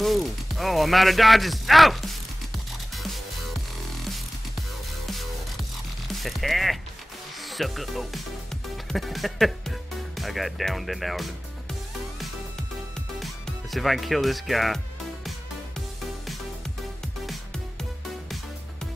Oh, oh, I'm out of dodges. No! Sucker. Oh. I got downed and outed. Let's see if I can kill this guy.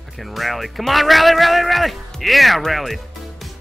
I can rally. Come on, rally, rally, rally! Yeah, rally.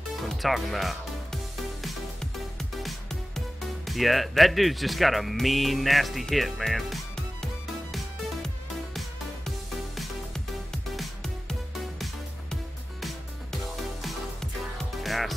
That's what I'm talking about. Yeah, that dude's just got a mean, nasty hit, man.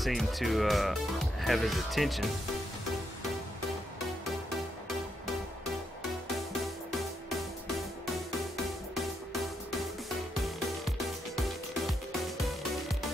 Seem to uh, have his attention.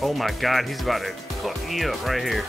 Oh my god, he's about to fuck me up right here.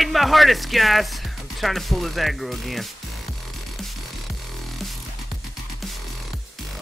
Fighting my hardest, guys. I'm trying to pull his aggro again.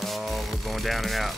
Oh, we're going down and out.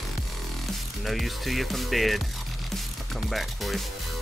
No use to you if I'm dead. I'll come back for you.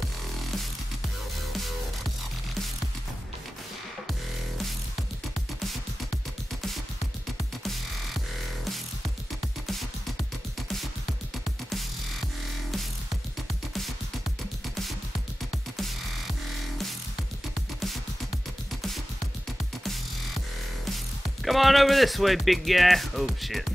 This way, big guy. Oh, shit.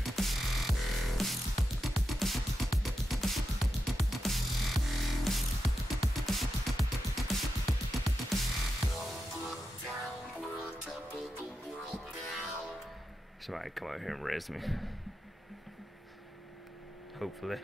Somebody come over here and res me. Hopefully.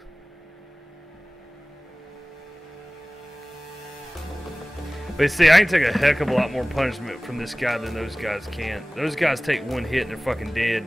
But see, I can take a heck of a lot more punishment from this guy than those guys can. Those guys take one hit and they're fucking dead.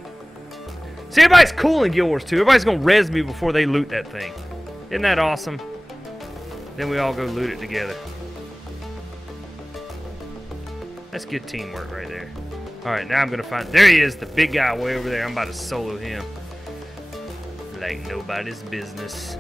See, everybody's cool in Guild Wars 2. Everybody's gonna res me before they loot that thing. Isn't that awesome? Then we all go loot it together. That's good teamwork right there. Alright, now I'm gonna find... There he is, the big guy way over there. I'm about to solo him. Like nobody's business.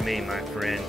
And me, my friend.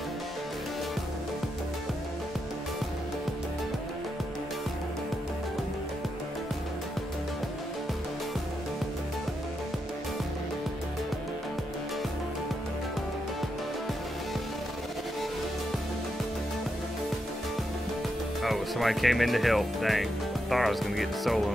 Oh, somebody came in to help. Dang. Thought I was gonna get the solo.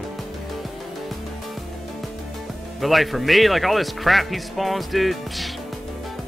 But like for me, like all this crap he spawns, dude, psh,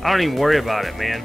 I don't even worry about it, man.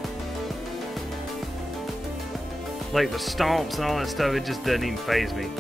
Like the stomps and all that stuff, it just doesn't even faze me.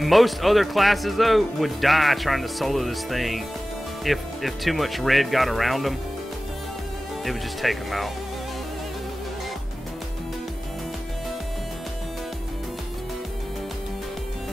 Most other classes though would die trying to solo this thing if if too much red got around them. It would just take them out.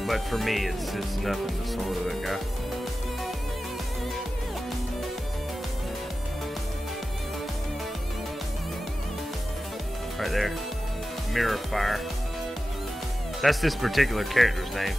But for me, it's it's nothing to solo that guy. Right there. Mirror Fire. That's this particular character's name.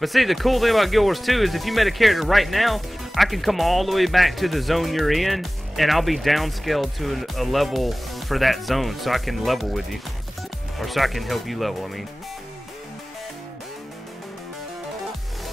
But see, the cool thing about Guild Wars 2 is if you made a character right now, I can come all the way back to the zone you're in, and I'll be downscaled to a level for that zone, so I can level with you. Or so I can help you level, I mean.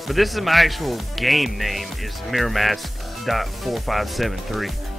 But this is my actual game name is Mirrormask.4573.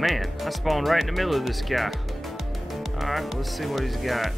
man, I spawned right in the middle of this guy. Alright, let's see what he's got.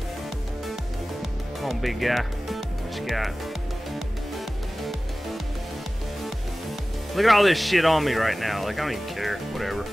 Come on, big guy. What you got? Look at all this shit on me right now. Like, I don't even care. Whatever.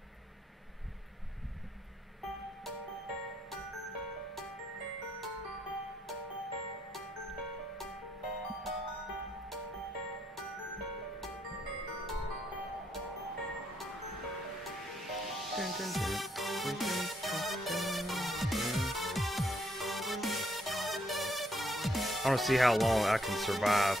I to see how long I can survive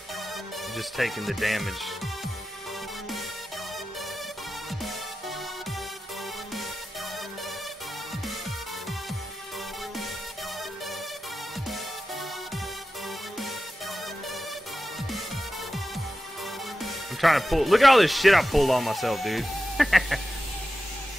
just taking the damage. I'm trying to pull. Look at all this shit I pulled on myself, dude.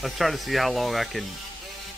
Let's try to see how long I can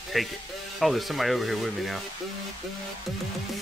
take it. Oh, there's somebody over here with me now.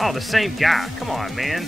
Oh, the same guy. Come on, man.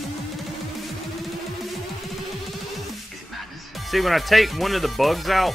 See, when I take one of the bugs out,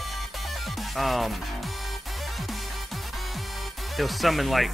um, he'll summon like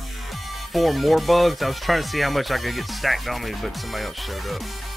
four more bugs. I was trying to see how much I could get stacked on me, but somebody else showed up.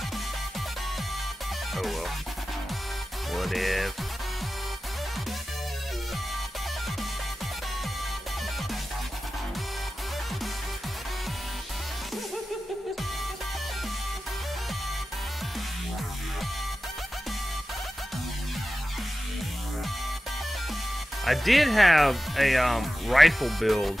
I did have a um, rifle build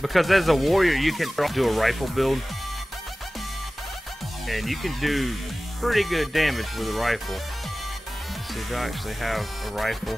because as a warrior you can do a rifle build and you can do pretty good damage with a rifle. Let's see, do I actually have a rifle?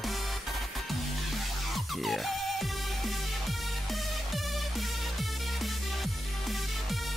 Yeah.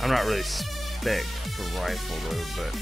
I'm not really spec for rifle though, but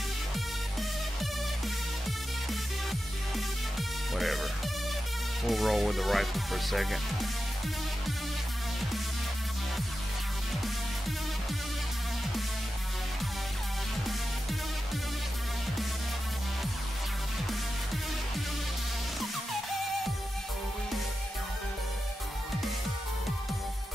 whatever. We'll roll with the rifle for a second.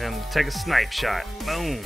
And take a snipe shot. Boom.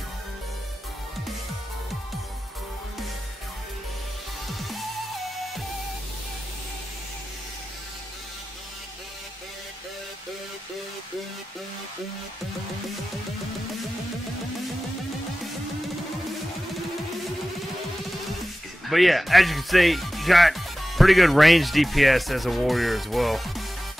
But yeah, as you can see, you got pretty good range DPS as a warrior as well.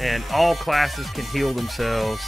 And all classes can heal themselves.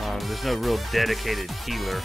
Um, there's no real dedicated healer.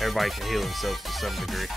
Everybody can heal themselves to some degree.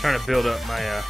Trying to build up my uh,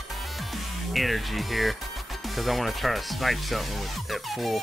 energy here because I want to try to snipe something with at full.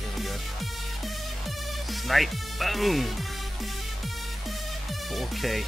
There we go. Snipe, boom. 4K.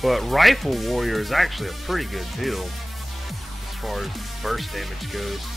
But Rifle Warrior is actually a pretty good build far as burst damage goes.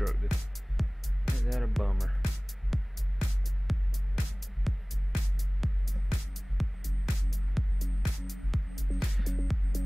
Destructive. Ain't that a bummer?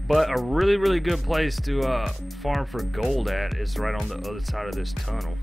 But a really, really good place to uh, farm for gold at is right on the other side of this tunnel.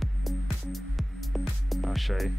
I'll show you.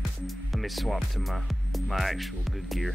Let me swap to my, my actual good gear.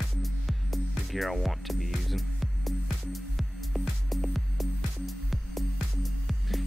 The gear I want to be using.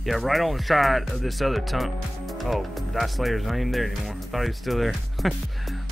Yeah, right on the side of this other tunnel. Oh, that Slayer's not even there anymore. I thought he was still there.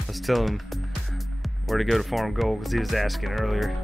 Let's tell him where to go to farm gold because he was asking earlier.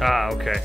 Ah, okay.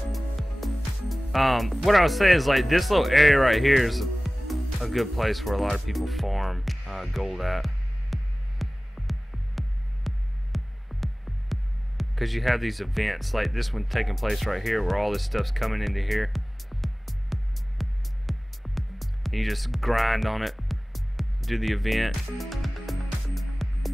Um, what I was saying is like this little area right here is a, good place where a lot of people farm uh, gold at. Because you have these events like this one taking place right here where all this stuff's coming into here. And you just grind on it, do the event.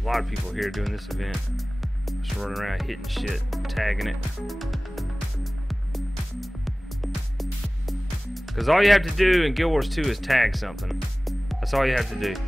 A lot of people here doing this event. Just running around hitting shit, tagging it. Because all you have to do in Guild Wars 2 is tag something. That's all you have to do.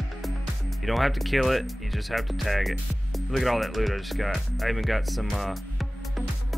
You don't have to kill it, you just have to tag it. Look at all that loot I just got. I even got some uh,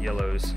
yellows.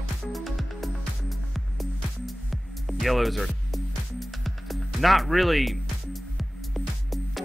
Yellows are not really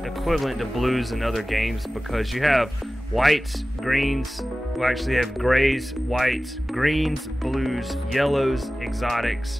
equivalent to blues in other games because you have whites, greens, we actually have grays, whites, greens, blues, yellows, exotics,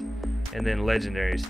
and then legendaries.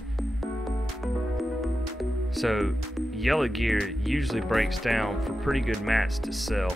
So yellow gear usually breaks down for pretty good mats to sell.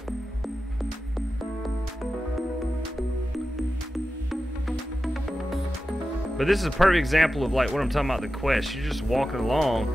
But this is a perfect example of like what I'm talking about the quest. You're just walking along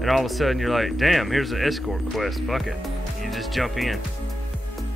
and all of a sudden you're like, damn, here's an escort quest. Fuck it. You just jump in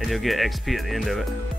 and you'll get XP at the end of it.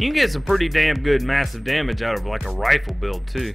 You can get some pretty damn good massive damage out of like a rifle build too.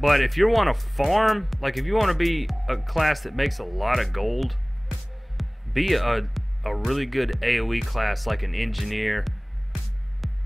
But if you want to farm, like if you want to be a class that makes a lot of gold, be a, a really good AoE class like an engineer.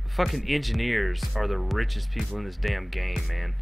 Fucking engineers are the richest people in this damn game, man.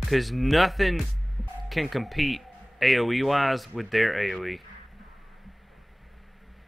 Because nothing can compete AoE wise with their AoE.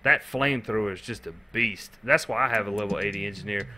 That flamethrower is just a beast. That's why I have a level 80 engineer.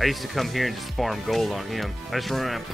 I used to come here and just farm gold on him. I just run around.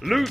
Loot!